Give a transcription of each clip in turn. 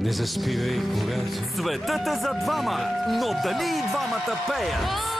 Не заспивай, когато... Светът е за двама, но дали и двамата пеят?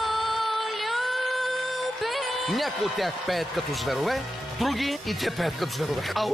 Някои от тях пеят като зверове, други и те пеят като зверове. Ау!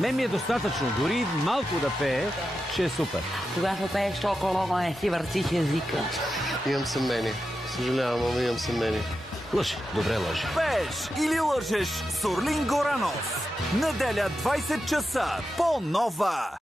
Не ми е достатъчно, дори малко да пее, ще е супер. Когато пееш толкова много, не си въртиш езика. Имам съмнение. Съжалявам, но имам съмнение. Лъжи. Добре лъжи. Пееш или лъжеш с Орлин Горанов. Неделя 20 часа по-нова.